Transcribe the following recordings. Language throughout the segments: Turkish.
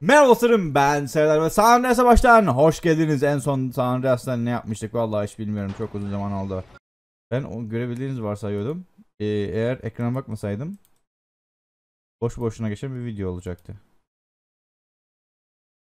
Merhaba dostlarım ben Serdar ve San Andreas'a baştan hoş geldiniz. En son San Andreas'ta ne yapmıştık vallahi hiç bilmiyorum çok uzun zaman oldu. Ben o görebildiğiniz varsayıyordum. Ee, eğer ekrana bakmasaydım boş boşuna geçen bir video olacaktı.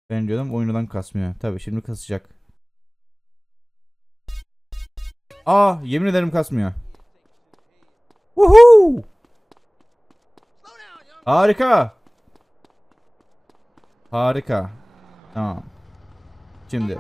Ben diyordum oyundan kasmıyor. Tabi şimdi kasacak. Aa yemin ederim kasmıyor. Woohoo! Harika. Harika. Tamam. Şimdi.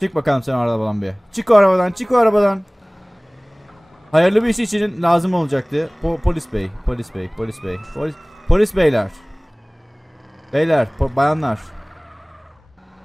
Çık bakalım sen arabadan bir. Çık o arabadan, çık o arabadan. Hayırlı bir iş için lazım olacaktı. Po- polis bey, polis bey, polis bey. Polis, polis beyler. Beyler, bayanlar.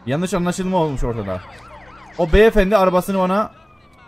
Yanlış anlaşılma olmuş ortada. O beyefendi arabasını bana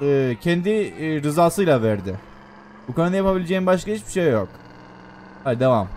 e, kendi e, rızasıyla verdi. Bu konuda yapabileceğim başka hiçbir şey yok. Hadi devam.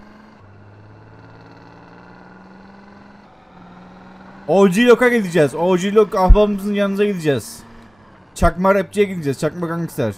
OG Lok'a gideceğiz. OG Lok ahbabımızın yanınıza gideceğiz. Çakma rapçiye gideceğiz. Çakma gangster.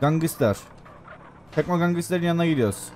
Gangster. Çakma gangster'in yanına gidiyoruz.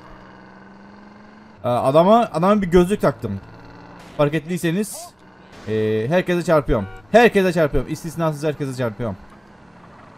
Ee, adama adama bir gözlük taktım. Fark ettiyseniz ee, herkese çarpıyorum. Herkese çarpıyorum. İstisnasız herkese çarpıyorum.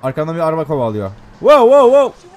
Arkamdan bir araba kovalıyor. Wow wow wow.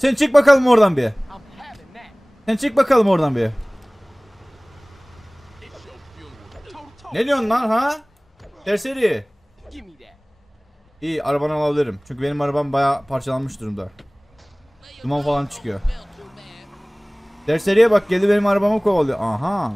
Sen çık bakalım oradan bir. Sen çık bakalım oradan bir. Ne diyorsun lan ha? Terseri. İyi arabanı alabilirim. Çünkü benim arabam baya parçalanmış durumda. Duman falan çıkıyor. Terseriye bak geldi benim arabamı kovalıyor. Aha.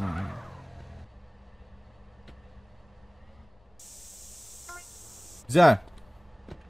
Güzel.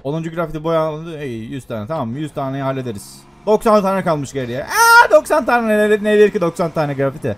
10. grafiti boyandı. İyi 100 tane tamam 100 taneyi hallederiz. 90 tane kalmış geriye. Aa 90 tane ne, nedir ki 90 tane grafiti.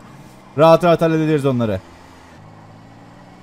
Rahat rahat hallederiz onları.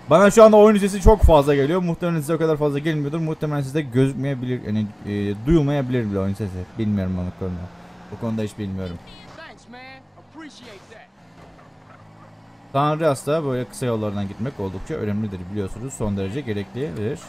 Bana şu anda oyun sesi çok fazla geliyor. Muhtemelen size o kadar fazla gelmiyordur. Muhtemelen size gözükmeyebilir, yani e, duyulmayabilir bile oyun sesi. Bilmiyorum bu konuda. Bu konuda hiç bilmiyorum. That. Tanrıas'ta böyle kısa yollardan gitmek oldukça önemlidir biliyorsunuz. Son derece gereklidir.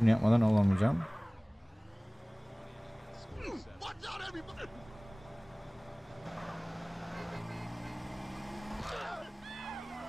Bunu yapmadan olamayacağım.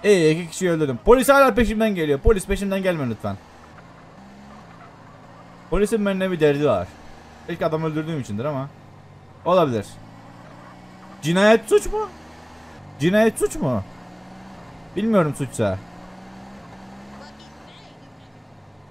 İyi iki kişiyi öldürdüm. Polis hala peşimden geliyor. Polis peşimden gelme lütfen. Polisin benimle bir derdi var. Belki adam öldürdüğüm içindir ama. Olabilir. Cinayet suç mu? Cinayet suç mu? Bilmiyorum suçsa.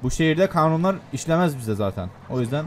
Bu şehirde kanunlar işlemez bize zaten. O yüzden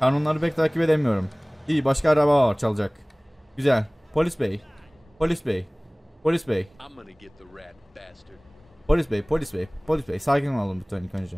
kanunları pek takip edemiyorum. İyi başka araba var çalacak. Güzel. Polis bey. Polis bey. Polis bey. Polis bey. Polis bey. Polis bey. Sakin olun lütfen ilk önce.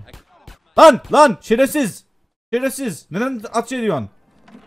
Lan lan şerefsiz. Şerefsiz. Neden ateş ediyorsun?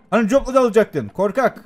Hani copla da alacaktın. Korkak.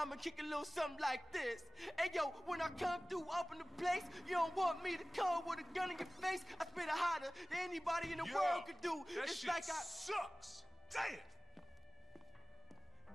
I'ma kick a little something like this. Hey, yo, when I come through up in the place, you don't want me to come with a gun in your face. I spit it hotter than anybody in the world could do. That it's shit like I. sucks. Damn.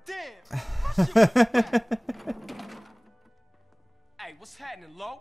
Damn. My shit was whack. Hey, what's happening, Lo?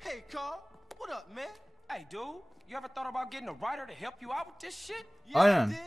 hey, Carl, what up, man? Hey, dude, you ever thought about getting a writer to help you out with this shit? Yeah, I Aynen. did.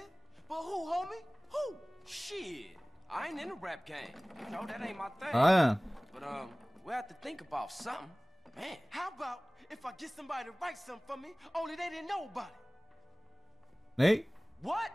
But who, homie? Who? Shit, I ain't in the rap game. You know, that ain't my thing. Aynen. But, um, we have to think about something. Man, How about if I get somebody to write something for me, only they didn't know about it? Ne? what?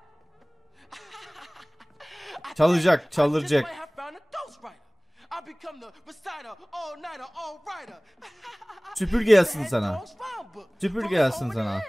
Çalacak, all-writer. Süpürge yazsın sana. Süpürge yazsın sana.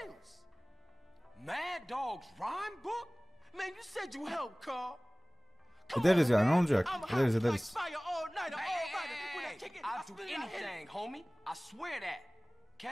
Mad Dog's rhyme book? Man, you said you helped, Carl. Ederiz ya, ne olacak? Ederiz, ederiz.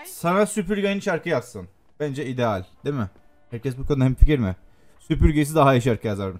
Sana süpürgenin şarkı yazsın. Bence ideal. Değil mi? Herkes bu konuda hemfikir mi? Süpürgesi daha iyi şarkı yazar.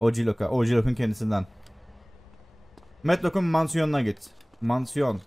OG Loka. OG Lok'un kendisinden. Medlock'un mansiyonuna git. Mansiyon.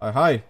Hay hay.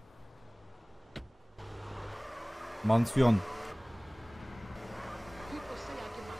Mansiyon.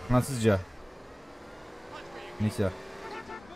Fransızca. Neyse.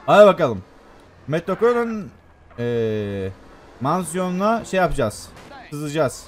Hadi bakalım. Medlock'un eee Mansiyonla şey yapacağız. Sızacağız.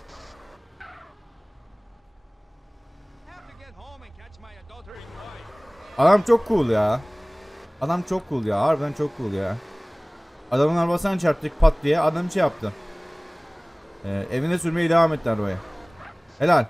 Adam çok cool ya. Adam çok cool ya. Harbiden çok cool ya. Adamın arabasına çarptık pat diye. Adam şey yaptı. Ee, evine sürmeyi devam etti arabayı. Helal.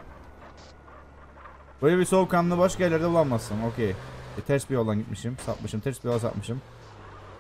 Böyle bir soğukkanlı başka yerlerde bulamazsın. Okey. E, ters bir yoldan gitmişim. Sapmışım. Ters bir yola sapmışım.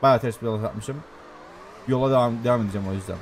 Baya ters bir yola sapmışım. Yola devam, devam edeceğim o yüzden.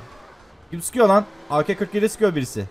Kim sıkıyor lan? AK-47 sıkıyor birisi.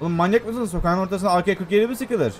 Oğlum manyak mısın? Sokağın ortasına AK-47 mi sıkılır?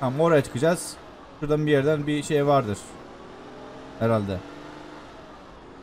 Tamam oraya çıkacağız. Şuradan bir yerden bir şey vardır. Herhalde.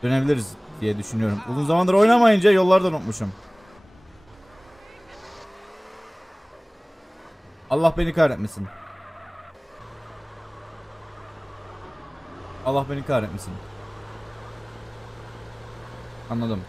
Dönebiliriz diye düşünüyorum. Uzun zamandır oynamayınca yollardan unutmuşum. Allah beni kahretmesin. Allah beni kahretmesin. Anladım.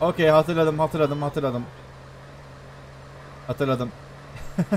Okey hatırladım hatırladım hatırladım. Hatırladım.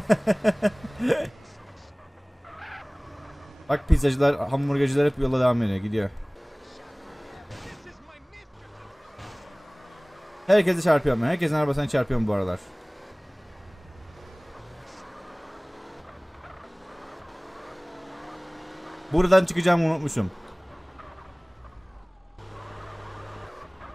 Bak pizzacılar, hamburgerciler hep yola devam ediyor, gidiyor. Herkesi çarpıyorum ben. Herkesin arabasına çarpıyorum bu aralar. Buradan çıkacağımı unutmuşum.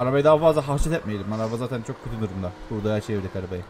Arabayı daha fazla hareket etmeyelim. Araba zaten çok kötü durumda. Hurdaya çevirdik arabayı.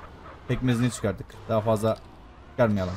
Pekmezini çıkardık. Daha fazla çıkarmayalım.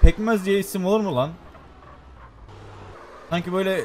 Pekmez diye isim olur mu lan? Sanki böyle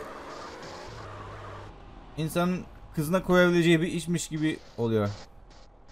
insanın kızına koyabileceği bir işmiş gibi oluyor.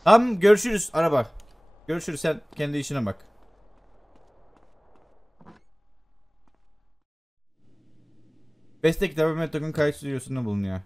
Tamam görüşürüz araba. Görüşürüz sen kendi işine bak. Beste kitabı Metok'un kayıt stüdyosunda bulunuyor.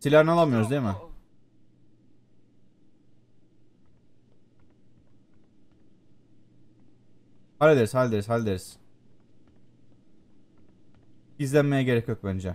Silahını alamıyoruz değil mi? Hallederiz, hallederiz, hallederiz. İzlenmeye gerek yok bence.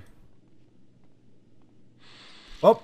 Hop.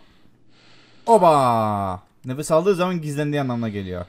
Oba. Nefes aldığı zaman gizlendiği anlamına geliyor.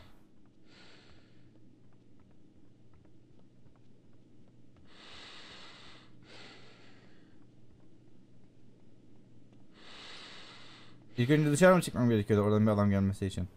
İlk önce dışarı mı çıkmam gerekiyordu oradan bir adam gelmesi için?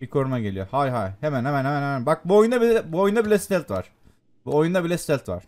Bir koruma geliyor. Hay hay. Hemen hemen hemen hemen. Bak bu oyunda bile bu oyunda bile stealth var. Bu oyunda bile stealth var.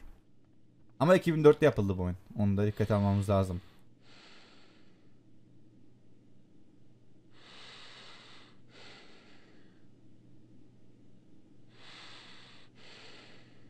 Ama 2004'te yapıldı bu oyun. Onu da dikkate almamız lazım.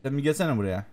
Sen bir gelsene buraya.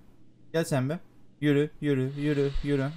Gel sen be. Yürü, yürü, yürü, yürü.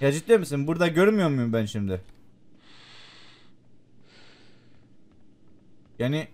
Ya ciddi misin? Burada görmüyor muyum ben şimdi? Yani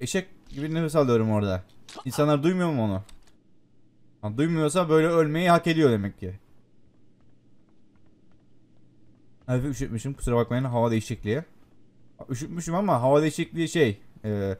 eşek gibi nefes alıyorum orada. İnsanlar duymuyor mu onu? Ha, duymuyorsa böyle ölmeyi hak ediyor demek ki. Hafif üşütmüşüm kusura bakmayın hava değişikliği. Üşütmüşüm ama hava değişikliği şey. E,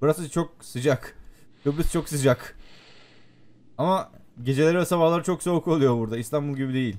burası çok sıcak. Kıbrıs çok sıcak. Ama geceleri ve sabahları çok soğuk oluyor burada. İstanbul gibi değil.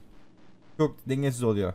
Çok dengesiz oluyor.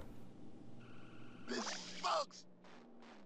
This sucks.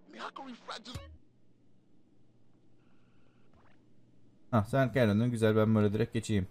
I mean, how can we fight just Ha sen kendin güzel ben böyle direkt geçeyim.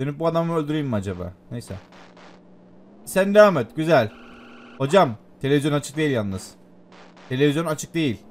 Dönüp bu adamı öldüreyim mi acaba? Neyse. Sen devam et güzel. Hocam televizyon açık değil yalnız. Televizyon açık değil.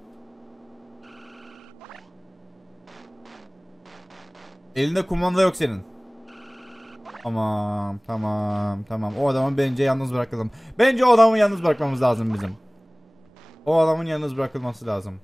Elinde kumanda yok senin. Tamam tamam tamam. O adamı bence yalnız bırakalım. Bence o adamı yalnız bırakmamız lazım bizim. O adamın yalnız bırakılması lazım.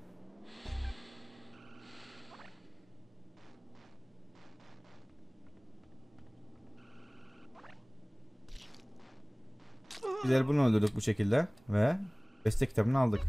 Bizler bunu öldürdük bu şekilde ve beste kitabını aldık.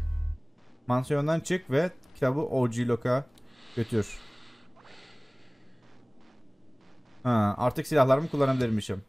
Mansiyondan çık ve kitabı OG Lock'a götür. Ha, artık silahlarımı kullanabilirmişim.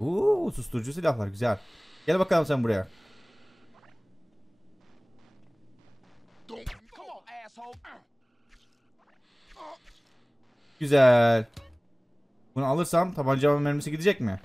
Uuu susturucu silahlar güzel. Gel bakalım sen buraya. Güzel. Bunu alırsam tabancamın mermisi gidecek mi?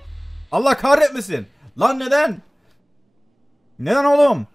Allah kahretmesin. Lan neden? Neden oğlum?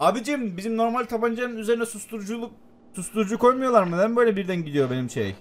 Abicim bizim normal tabancanın üzerine susturuculuk susturucu koymuyorlar mı? Neden böyle birden gidiyor benim şey?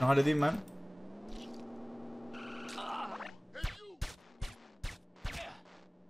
Ne halledeyim ben?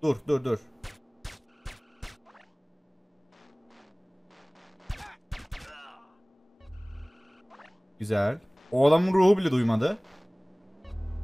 Dur dur dur. Güzel. O adamın ruhu bile duymadı.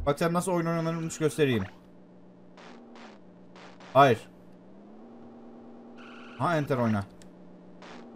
Bak sen nasıl oyun oynanırmış göstereyim. Hayır. Ha enter oyna.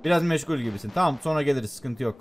Biraz meşgul gibisin. Tamam sonra geliriz sıkıntı yok.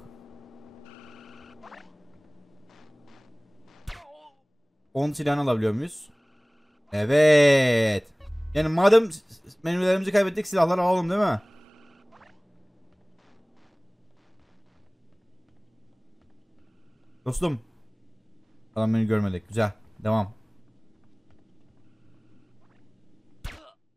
Onun silahını alabiliyor muyuz? Evet. Yani madem menülerimizi kaybettik silahları alalım değil mi? Dostum. Adam beni görmedik. Güzel. Devam.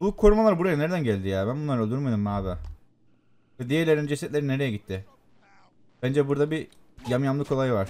Bu korumalar buraya nereden geldi ya? Ben bunları öldürmedim mi abi? Diğerlerin cesetleri nereye gitti? Bence burada bir yamyamlık olayı var.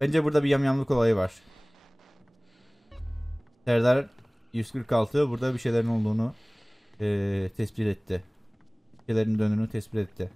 Bence burada bir yamyamlık olayı var. Serdar 146 burada bir şeylerin olduğunu eee, tespit etti. Bir şeylerin döndüğünü tespit etti.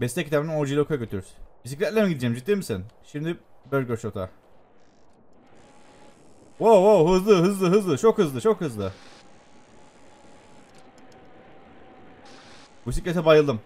Beste kitabını OG Lock'a götür. Bisikletle mi gideceğim ciddi misin? Şimdi Burger Shot'a. Wow wow hızlı hızlı hızlı çok hızlı çok hızlı. Bisiklete bayıldım.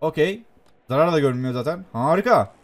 Okey. Zarar da görünmüyor zaten. Harika.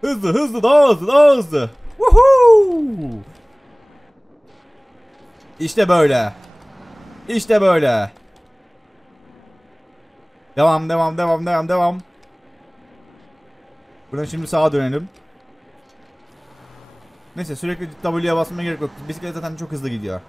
Hızlı hızlı daha hızlı daha hızlı. Woohoo! İşte böyle. İşte böyle. Devam devam devam devam devam. Buradan şimdi sağa dönelim. Neyse sürekli W'ye basmaya gerek yok. Bisiklet zaten çok hızlı gidiyor.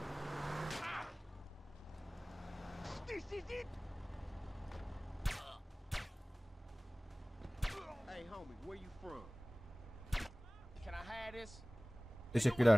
Hey,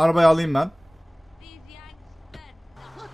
Arabayı alayım ben.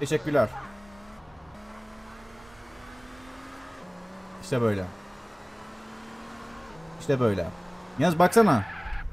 Teşekkürler. İşte böyle. İşte böyle. Yalnız baksana.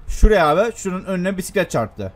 Şuraya abi şunun önüne bisiklet çarptı.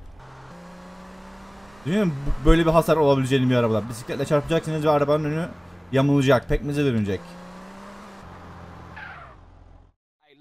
Değil mi? Böyle bir hasar olabileceğini bir arabada. Bisikletle çarpacaksınız ve arabanın önü yamulacak. Pekmeze dönecek.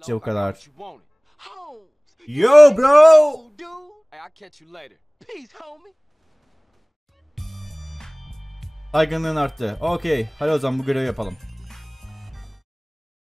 İşte bu kadar. Yo bro! Peace, homie. Saygınlığın arttı. Okey. Hadi o zaman bu görevi yapalım.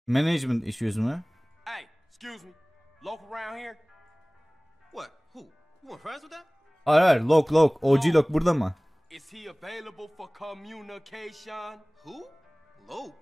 Management issues mü? Hey, excuse me. Local around here? What? Who? You weren't friends with that? Hayır hayır. Lok lok. OG lok burada mı? Is he available for communication? Who? Luke.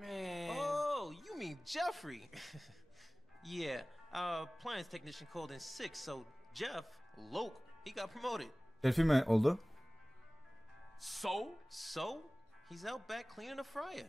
Man. Oh, you mean Jeffrey? yeah, our appliance technician called in sick, so Jeff, Luke, he got promoted. Selfie mi oldu? So? So, he's out back cleaning the fryer.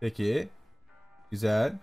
Peki. Güzel.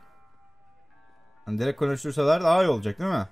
Hani direkt konuştursalar daha iyi olacak değil mi?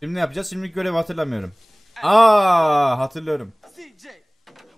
Şimdi ne yapacağız? Şimdilik görevi hatırlamıyorum. Aa hatırlıyorum. CJ.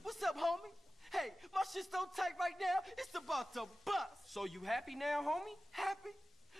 What's up, homie? Hey, my shit's so tight right now, it's about to bust. So you happy now, homie? Happy?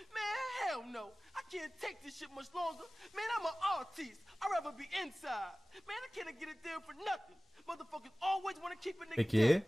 Man, hell no. I can't take this shit much longer. Man, I'm an artist. I'd rather be inside. Man, I can't get it there for nothing. Motherfuckers always want to keep a nigga Peki. down.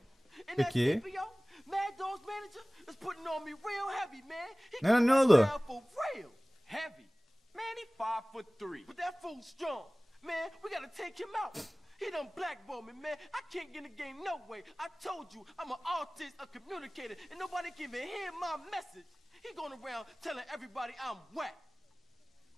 And that Peki. CPO, Mad Dog's manager, is putting on me real heavy, man. He Ne- ne oldu? For real. Heavy. Man, he five foot three. But that fool's strong. Man, we gotta take him out. He done blackballed me, man. I can't get in the game no way. I told you, I'm an artist, a communicator, and nobody can even hear my message. He going around telling everybody I'm whack.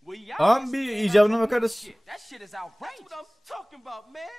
Well, y'all bir icabına bakarız. That shit is That's outrageous. what I'm talking about, man.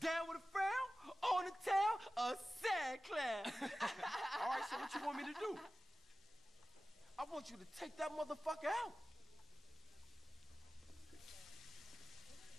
Down with a frown, on the town, a sad clown. All right, so what you want me to do? I want you to take that motherfucker out.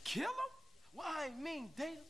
Kill him? Well, I ain't mean date him.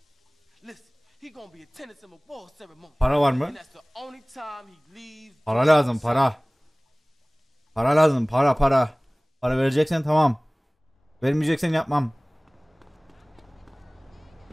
Listen, he gonna be attendance in war ceremony. Para var mı? And that's the only time he leaves. Para lazım para. Para lazım para para. Para vereceksen tamam. Vermeyeceksen yapmam.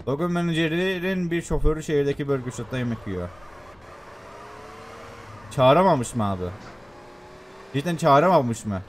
Logan menajerin bir şoförü şehirdeki Burger Shot'ta yemek yiyor. Çağıramamış mı abi? Cidden çağıramamış mı?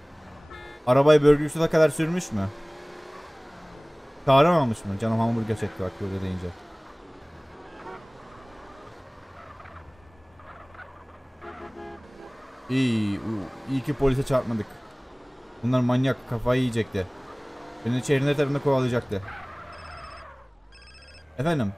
Arabayı Burger kadar sürmüş mü? Çağıramamış mı? Canım hamburger çekti bak böyle deyince. İyi, iyi ki polise çarpmadık. Bunlar manyak, kafayı yiyecekti. Beni şehrin tarafında kovalayacaktı. Efendim?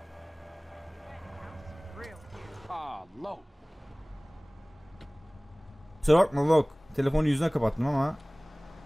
Kusura bakma Lok. Telefonu yüzüne kapattım ama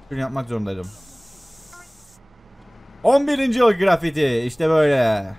şunu yapmak zorundaydım. 11. yıl grafiti. işte böyle.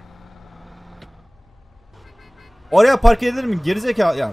Oraya park edilir mi? Gerizekalı ya.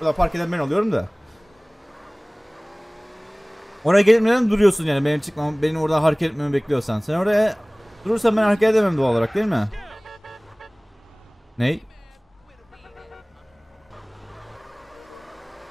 Burada park eden ben oluyorum da. Oraya gelip neden duruyorsun yani benim çıkmam, benim orada hareket etmemi bekliyorsan. Sen oraya durursan ben hareket edemem doğal olarak değil mi? Ney?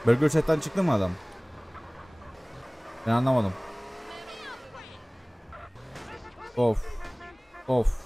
Burger Chat'ten çıktı mı adam? Ben anlamadım. Of. Of.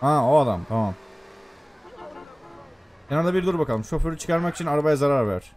Ha o adam tamam. Kenarda bir dur bakalım. Şoförü çıkarmak için arabaya zarar ver.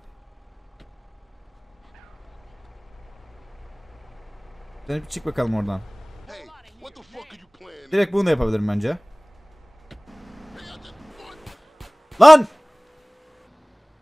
Sen bir çık bakalım oradan. Direkt bunu da yapabilirim bence. Lan!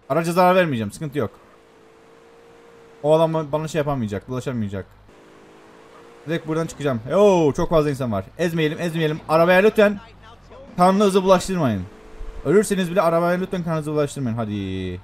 Araca zarar vermeyeceğim. Sıkıntı yok. O adam ba- bana şey yapamayacak. Bulaşamayacak. Direkt buradan çıkacağım. Oo, çok fazla insan var. Ezmeyelim, ezmeyelim. Arabaya lütfen kanlı hızı bulaştırmayın. Ölürseniz bile arabaya lütfen kanlı hızı bulaştırmayın. Hadi.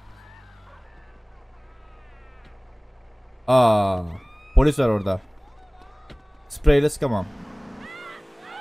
Aa, polis var orada. Spreyle sıkamam.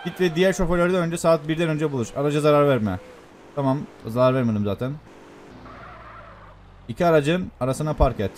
Git ve diğer şoförlerden önce saat 1'den önce buluş. Araca zarar verme. Tamam. Zarar vermedim zaten. İki aracın arasına park et.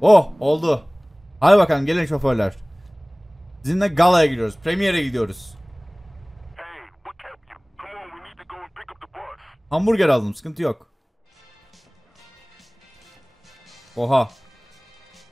Oh oldu. Hadi bakalım gelin şoförler. Sizinle galaya gidiyoruz. Premiere gidiyoruz. Hey, what kept you? Come on, we need to go and pick up the bus. Hamburger aldım. Sıkıntı yok. Oha.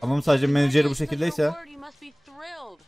Tamam sadece menajeri bu şekildeyse. You must be thrilled.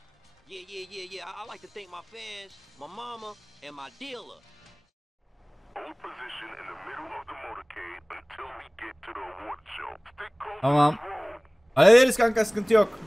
Yeah, yeah, yeah, yeah. I, I like to thank my fans, my mama, and my dealer. Hold position in the middle of the motorcade until we get to the award show. Stick close Tamam. Hallederiz kanka sıkıntı yok.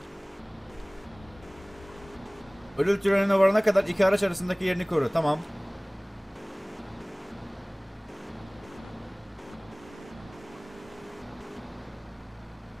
Ödül törenine varana kadar iki araç arasındaki yerini koru. Tamam.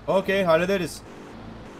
Okey hallederiz.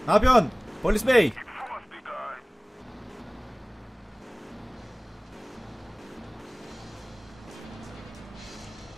Ne yapıyorsun? Polis bey.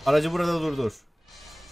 Aracı burada durdur.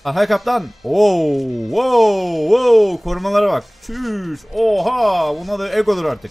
Aha kaptan. Oo, wow, wow. Korumalara bak. Çüş. Oha. Buna da ek olur artık.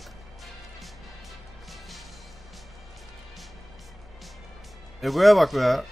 Egoya bak be.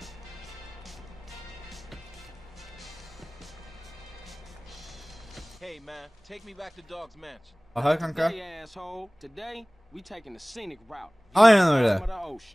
Take me back to Dog's Mansion. Aha kanka. Hey, asshole. Today, we taking the scenic route. Aynen öyle.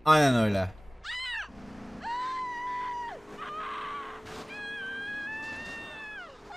Aynen öyle.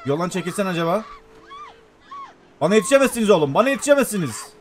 Yoldan çekilsen acaba? Bana yetişemezsiniz oğlum. Bana yetişemezsiniz.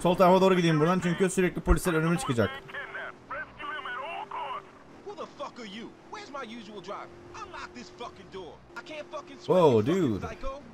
Sol tarafa doğru gideyim buradan çünkü sürekli polisler önüme çıkacak. Kidnapped. Rescue him at all costs. Who the fuck are you? Where's my usual driver? Unlock this fucking door. I can't fucking swim. Whoa, dude.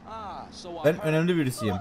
Ah, so I Ben önemli birisiyim.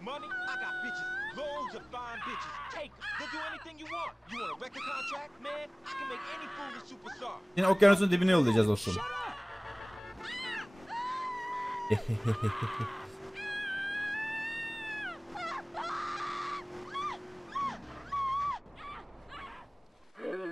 Money? I got bitches. Loads of fine bitches. Take 'em. They'll do anything you want. You want a record contract? Man, I can make any fool a superstar. Yine okyanusun dibine yollayacağız dostum.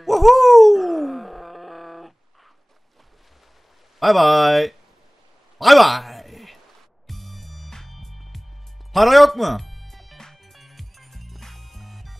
Woohoo! Bye bye. Bye bye. Para yok mu?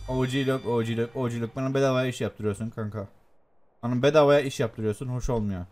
OG'luk, OG'luk, OG'luk. Bana bedavaya iş yaptırıyorsun kanka. Bana bedavaya iş yaptırıyorsun. Hoş olmuyor.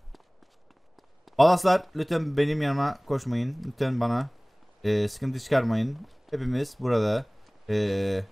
Balaslar lütfen benim yanıma koşmayın. Lütfen bana eee, sıkıntı çıkarmayın. Hepimiz burada eee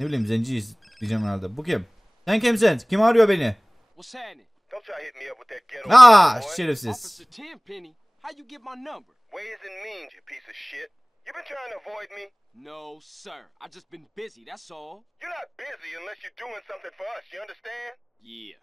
ne bileyim zenciyiz diyeceğim herhalde. Bu kim? Sen kimsin? Kim arıyor beni? What's happening? Come try hit me up with that ghetto. Ah boy. şerefsiz. Officer Tenpenny, how you get my number? Ways and means, you piece of shit. You been trying to avoid me? No, sir. I just been busy, that's all. You're not busy unless you're doing something for us, you understand? Yeah.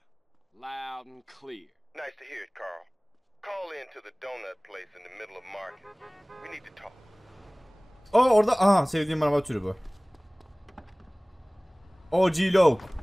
Loud and clear. Nice to hear it, Carl. Call in to the donut place in the middle of market. We need to talk. O orada aha sevdiğim araba türü bu. OG Loke.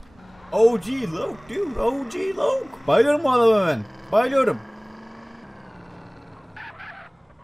OG Loke dude. OG Loke. Bayılıyorum bu adama ben. Bayılıyorum.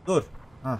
Dur. Ha.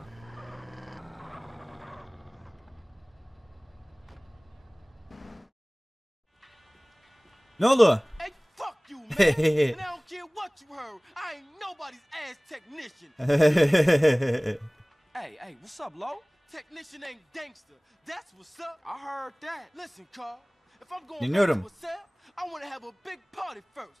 Ne oldu? Hey, fuck you, man. Hey. and I don't care what you heard. I ain't nobody's ass technician. Hey, hey, what's up, Lo? Technician ain't gangster. That's what's up. I heard that. Listen, Carl. If I'm going Dinliyorum. back to a I want to have a big party first.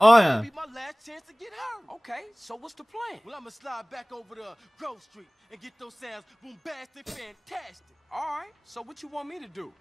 Aynen. Be my last chance to get her. Okay, so what's the plan? Well, I'ma slide back over to Grove Street and get those sounds bombastic, fantastic. All right, so what you want me to do?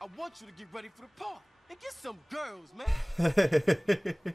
I want you to get ready for the party and get some girls, man.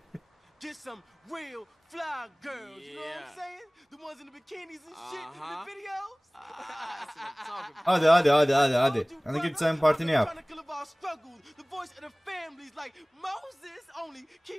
Get some real fly girls. You know what I'm Yeah. saying? The ones in the bikinis and shit in Uh-huh. the videos. That's what I'm talking about. hadi hadi hadi hadi hadi. Told you, Hadi git brother, sen partini I'm the yap.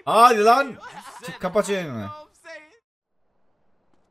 Hadi lan. Çık, Kapat yayını.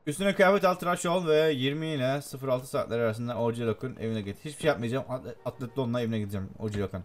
Üstüne kıyafet al tıraş ol ve 20 ile 06 saatler arasında OG Lock'un evine git. Hiçbir şey yapmayacağım. At- Atletli onunla evine gideceğim OG Lock'un.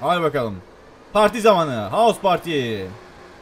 Hadi bakalım. Parti zamanı. House Party.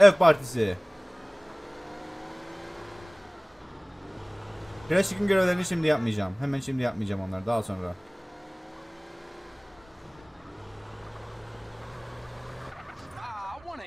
Ev partisi. Clashic'in görevlerini şimdi yapmayacağım. Hemen şimdi yapmayacağım onları. Daha sonra.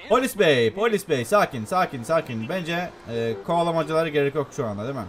Polis bey, polis bey sakin sakin sakin. Bence e, kovalamacılara gerek yok şu anda değil mi?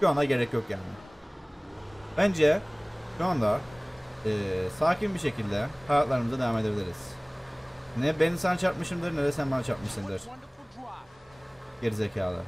Şu anda gerek yok yani. Bence şu anda e, sakin bir şekilde hayatlarımıza devam edebiliriz. Ne ben sana çarpmışımdır ne de sen bana çarpmışsındır. Gerizekalı.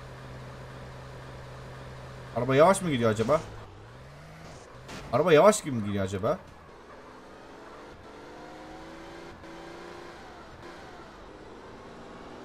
Araba yavaş mı gidiyor acaba? Araba yavaş gibi mi gidiyor acaba?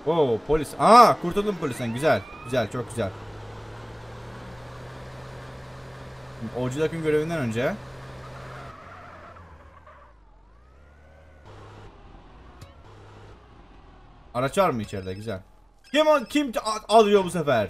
Oo polis. Aa kurtuldum polisten. Güzel. Güzel çok güzel. Orcudak'ın görevinden önce Araç var mı içeride? Güzel. Kim kim alıyor bu sefer?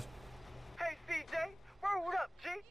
Hey, CJ, roll up, G. Hey, Lo. This party is jumping. We got a gang of crazy ass.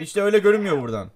İşte öyle görünmüyor buradan.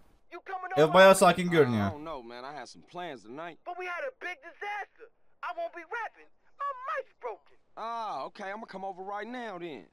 Ev bayağı sakin görünüyor. don't know, man. I had some plans tonight. But we had a big disaster. I won't be rapping. My mic's broken. Ah, okay. I'm gonna come over right now then.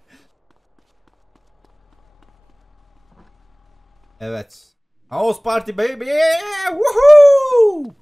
evet. House Party baby. Woohoo!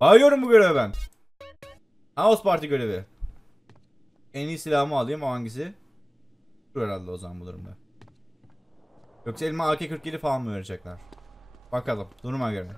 Bayıyorum bu göreve ben. House Party görevi. En iyi silahımı alayım o hangisi? Şu herhalde o zaman bu durumda. Yoksa elime AK-47 falan mı verecekler? Bakalım duruma göre.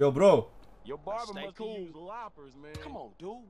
Yo bro.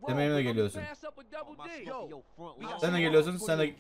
Sen benimle geliyorsun. Yo, Sen de geliyorsun sen de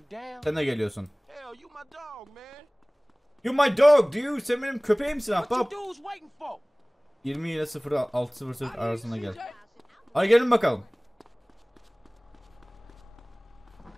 sen de geliyorsun. You my dog, dude. Sen benim köpeğimsin ahbap. Dudes waiting for? 20 ile 0600 arasında gel. Hadi gelin bakalım.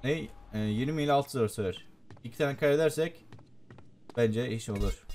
Ne? Ee, 20 ile 600 İki tane kaybedersek bence iş olur.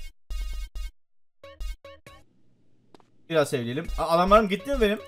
Biraz sevleyelim. Aa, adamlarım gitti mi benim?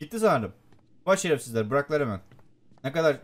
Gitti sanırım. Baş şerefsizler bıraklar hemen. Ne kadar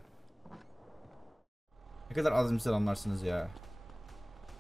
ne kadar azimsiz adamlarsınız ya.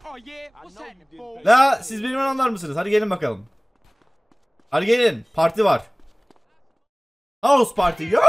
Oh La siz benim adamlar mısınız? Hadi gelin bakalım. Hadi gelin. Parti var. House party. Yo!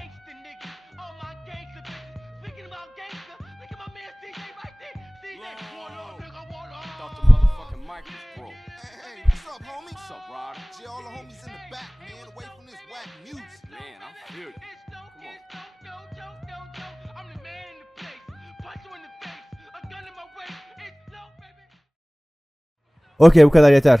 Okey bu kadar yeter.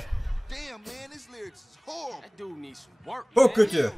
Çok kötü.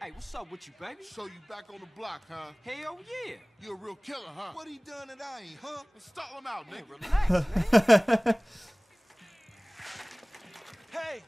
Hey, what's up with you, baby? So you back on the block, huh? Hell yeah. You a real killer, huh? What he done that I ain't, huh? Stall him out, Hey, nigga. relax, man. Hey,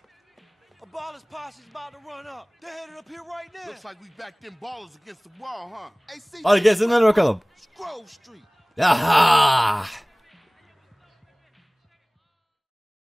a baller's posse's about to run up. They're headed up here right now. Looks like we backed them ballers against the wall, huh? Hey, see, Hadi gelsinler bakalım. Grove Street. Aha!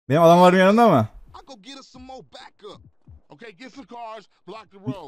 Benim adamlarım yanında mı?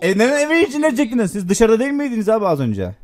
E neden evi içine çektiniz? Siz dışarıda değil miydiniz abi az önce?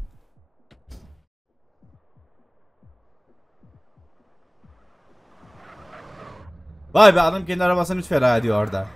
Vay be adam kendi arabasını hiç feda ediyor orada.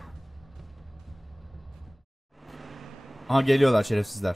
Aha geliyorlar şerefsizler.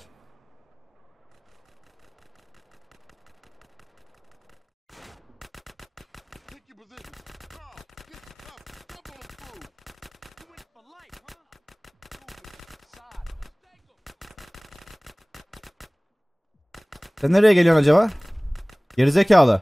Pick your position. Carl, get the cup. Jump on the fool. You in for life, huh? Sen nereye geliyorsun acaba? Gerizekalı.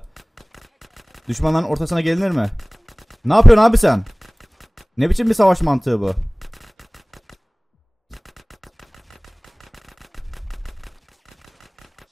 Düşmanların ortasına gelinir mi? Ne yapıyorsun abi sen? Ne biçim bir savaş mantığı bu?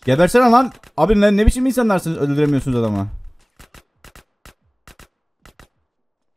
Gebersene lan. Abi ne, ne biçim insanlarsınız öldüremiyorsunuz adamı.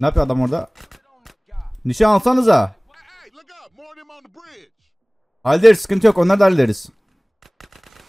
Ne yapıyor adam orada? Nişan alsanıza. Hallederiz sıkıntı yok onları da hallederiz.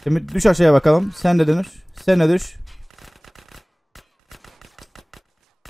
Şimdi düş aşağıya bakalım. Sen de dönür. Sen de düş.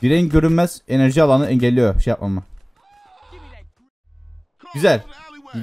Direğin görünmez enerji alanı engelliyor şey yapmamı. Güzel.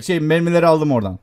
Şey mermileri aldım oradan.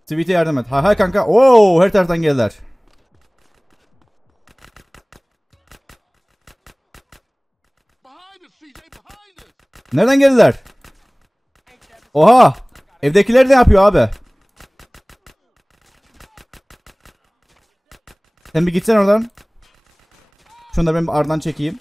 Tweet'e yardım et. Hay hay kanka. Oo her taraftan geldiler. Nereden geldiler? Oha! Evdekiler ne yapıyor abi? Sen bir gitsen oradan. Şunu da ben bir aradan çekeyim.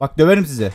Bak döverim sizi.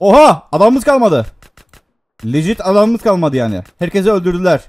Oha! Adamımız kalmadı. Legit adamımız kalmadı yani. Herkesi öldürdüler.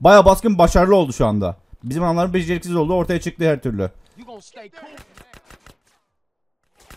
Baya baskın başarılı oldu şu anda. Bizim adamların beceriksiz olduğu ortaya çıktı her türlü.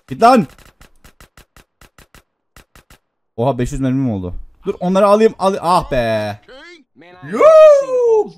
Git lan! Oha 500 mermim oldu. Dur onları alayım. Al ah be. Yo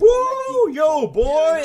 boo yo boy.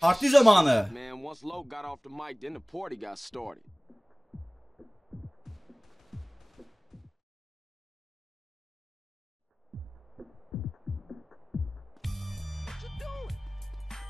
Parti zamanı.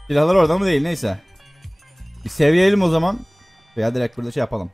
Silahlar orada mı değil neyse. Bir seviyelim o zaman. Veya direkt burada şey yapalım.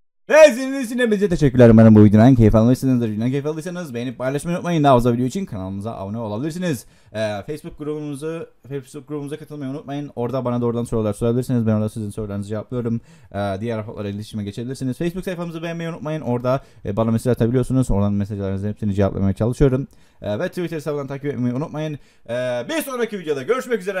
İçin hepinize teşekkürler. Umarım bu videodan keyif almışsınızdır. Videodan keyif aldıysanız beğenip paylaşmayı unutmayın. Daha fazla video için kanalımıza abone olabilirsiniz. Ee, Facebook grubumuzu Facebook grubumuza katılmayı unutmayın. Orada bana doğrudan sorular sorabilirsiniz. Ben orada sizin sorularınızı cevaplıyorum. Ee, diğer haftalara iletişime geçebilirsiniz. Facebook sayfamızı beğenmeyi unutmayın. Orada e, bana mesaj atabiliyorsunuz. Oradan mesajlarınızın hepsini cevaplamaya çalışıyorum. Ee, ve Twitter hesabından takip etmeyi unutmayın. Ee, bir sonraki videoda görüşmek üzere.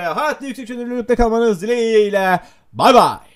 Hayatlı yüksek çözünürlükte kalmanız dileğiyle. Bay bay.